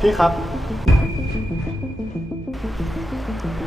พี่ครับ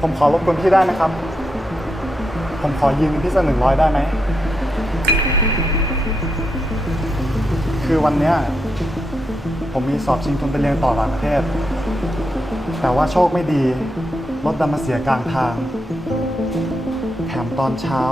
ผมขอรบกวนพี่ได้ไหมครับ ผมขอยืมเงินพี่สักหนึ่งร้อยได้ไหม คือวันเนี้ยผมมีสอบชิงทุนไปเรียนต่อต่างประเทศ แต่ว่าโชคไม่ดี รถดันมาเสียกลางทาง แถมตอนเช้า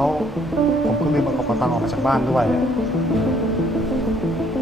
ผมก็ลืมเอากระเป๋าตังค์ออกมาจากบ้านด้วย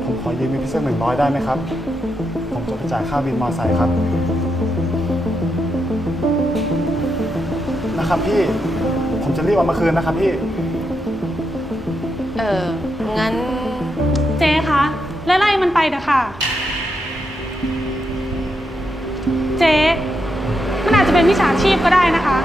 ผมขอยืมเงินพี่สักหนึ่งร้อยได้ไหมครับ จะไปจ่ายค่าวินมอเตอร์ไซค์ครับ นะครับพี่ ผมจะรีบเอามาคืนนะครับพี่ เออ งั้น เจ๊คะไล่ๆมันไปเถอะค่ะ เจ๊มันอาจจะเป็นมิจฉาชีพก็ได้นะคะ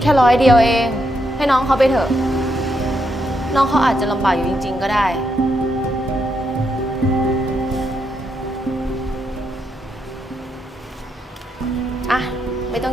แค่ร้อยเดียวเอง ให้น้องเขาไปเถอะ น้องเขาอาจจะลำบากอยู่จริง ๆ ก็ได้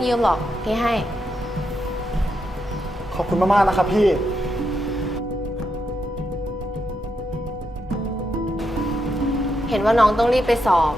ยืมหรอก พี่ให้ ขอบคุณมากๆนะครับพี่ เห็นว่าน้องต้องรีบไปสอบ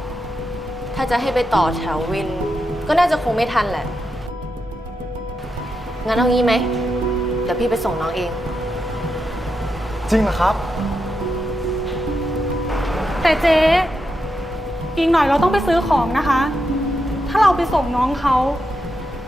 ถ้าจะให้ไปต่อแถววิน ก็น่าจะคงไม่ทันแหละ งั้นเอางี้ไหม เดี๋ยวพี่ไปส่งน้องเอง จริงเหรอครับ แต่เจ๊อีกหน่อยเราต้องไปซื้อของนะคะ ถ้าเราไปส่งน้องเขา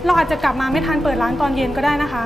เราอาจจะกลับมาไม่ทันเปิดร้านตอนเย็นก็ได้นะคะ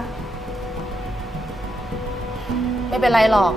ไม่เป็นไรหรอก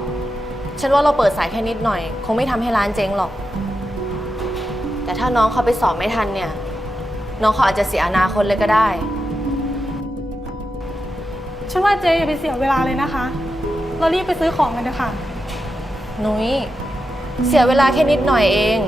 ฉันว่าเราเปิดสายแค่นิดหน่อย คงไม่ทำให้ร้านเจ๊งหรอก แต่ถ้าน้องเขาไปสอบไม่ทันเนี่ย น้องเขาอาจจะเสียอนาคตเลยก็ได้ ฉันว่าเจ๊อย่าไปเสียเวลาเลยนะคะ เรารีบไปซื้อของกันเถอะค่ะ นุ้ยเสียเวลาแค่นิดหน่อยเอง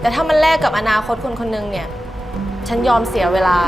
แต่ถ้ามันแลกกับอนาคตคนคนหนึงเนี่ย ฉันยอมเสียเวลา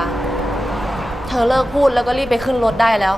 เธอเลิกพูดแล้วก็รีบไปขึ้นรถได้แล้ว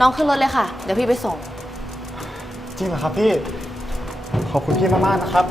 น้องขึ้นรถเลยค่ะ เดี๋ยวพี่ไปส่ง จริงเหรอครับพี่ ขอบคุณพี่มากๆนะครับ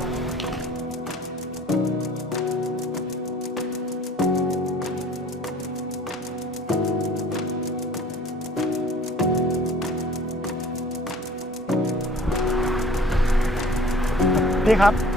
พี่ครับ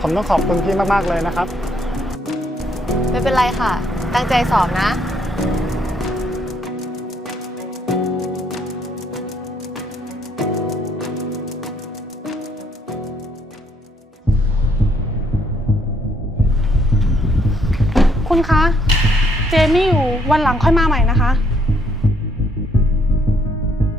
ผมต้องขอบคุณพี่มาก ๆ เลยนะครับ ไม่เป็นไรค่ะ ตั้งใจสอบนะ คุณคะ เจไม่อยู่วันหลังค่อยมาใหม่นะคะ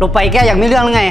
ลงไปแกอยากมีเรื่องหรือไง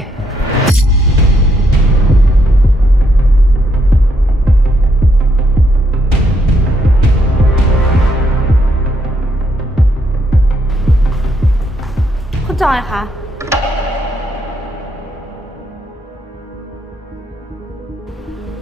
จอยคะ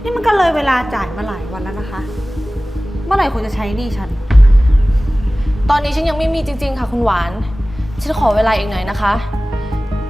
นี่มันก็เลยเวลาจ่ายมาหลายวันแล้วนะคะ เมื่อไหร่คุณจะใช้หนี้ฉัน ตอนนี้ฉันยังไม่มีจริง ๆ ค่ะคุณหวาน ฉันขอเวลาอีกหน่อยนะคะ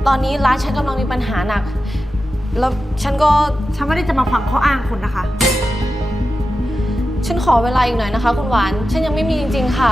ตอนนี้ร้านฉันกำลังมีปัญหาหนัก แล้วฉันก็ ฉันไม่ได้จะมาฟังข้ออ้างคุณนะคะ ฉันขอเวลาอีกหน่อยนะคะ คุณหวาน ฉันยังไม่มีจริง ๆ ค่ะ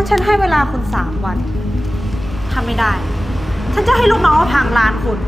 งั้นฉันให้เวลาคุณสามวัน ถ้าไม่ได้ ฉันจะให้ลูกน้องมาพังร้านคุณ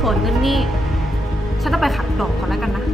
ส่วนเงินนี่ ฉันต้องไปขัดดอกก่อนแล้วกันนะ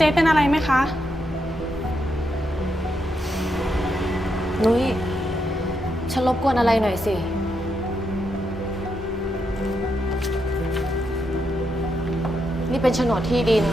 เจเป็นอะไรไหมคะ นุ้ย ฉันรบกวนอะไรหน่อยสิ นี่เป็นโฉนดที่ดิน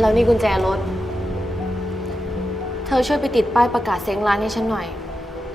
แล้วนี่กุญแจรถ เธอช่วยไปติดป้ายประกาศเซ้งร้านให้ฉันหน่อย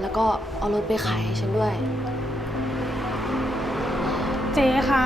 แล้วก็เอารถไปขายให้ฉันด้วย เจคะ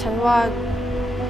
ฉันว่า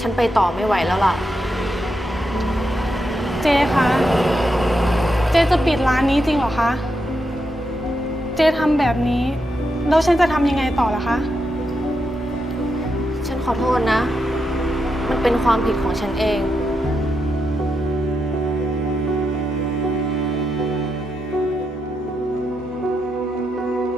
ฉันไปต่อไม่ไหวแล้วล่ะ เจคะ เจจะปิดร้านนี้จริงเหรอคะ เจทำแบบนี้ แล้วฉันจะทำยังไงต่อล่ะคะ ฉันขอโทษนะ มันเป็นความผิดของฉันเอง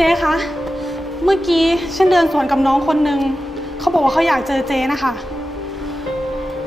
เจ๊คะ เมื่อกี้ฉันเดินสวนกับน้องคนนึง เขาบอกว่าเขาอยากเจอเจ๊นะคะ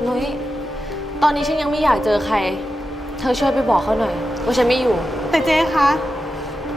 นุ้ย ตอนนี้ฉันยังไม่อยากเจอใคร เธอช่วยไปบอกเขาหน่อยว่าฉันไม่อยู่ แต่เจ๊คะ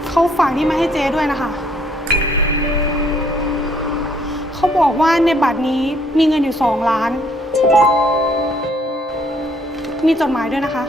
เขาฝากนี่มาให้เจ๊ด้วยนะคะ เขาบอกว่าในบัตรนี้มีเงินอยู่สองล้าน มีจดหมายด้วยนะคะ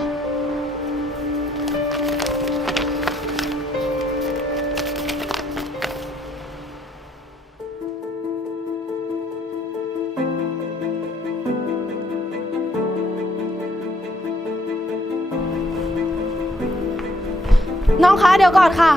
น้องคะเดี๋ยวก่อนค่ะ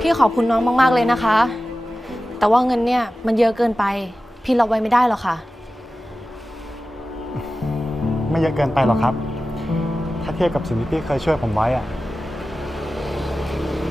พี่ขอบคุณน้องมาก ๆ เลยนะคะ แต่ว่าเงินเนี่ยมันเยอะเกินไป พี่รับไว้ไม่ได้หรอกค่ะ ไม่เยอะเกินไปหรอกครับ ถ้าเทียบกับสิ่งที่พี่เคยช่วยผมไว้อะ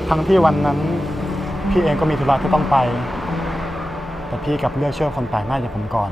ทั้งที่วันนั้น พี่เองก็มีธุระที่ต้องไป แต่พี่กลับเลือกช่วยคนแปลกหน้าอย่างผมก่อน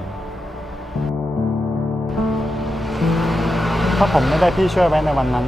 ถ้าผมไม่ได้พี่ช่วยไว้ในวันนั้น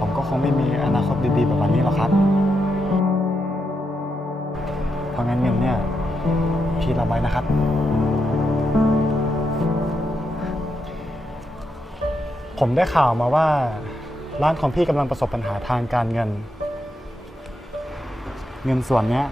ผมก็คงไม่มีอนาคตดีๆแบบวันนี้หรอกครับ เพราะงั้นเงินเนี่ย พี่รับไว้นะครับ ผมได้ข่าวมาว่า ร้านของพี่กำลังประสบปัญหาทางการเงิน เงินส่วนเนี้ย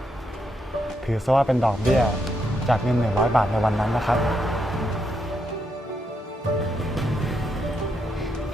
ถือซะว่าเป็นดอกเบี้ย จากเงิน100บาทในวันนั้นนะครับ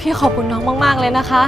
พี่ขอบคุณน้องมาก ๆ เลยนะคะ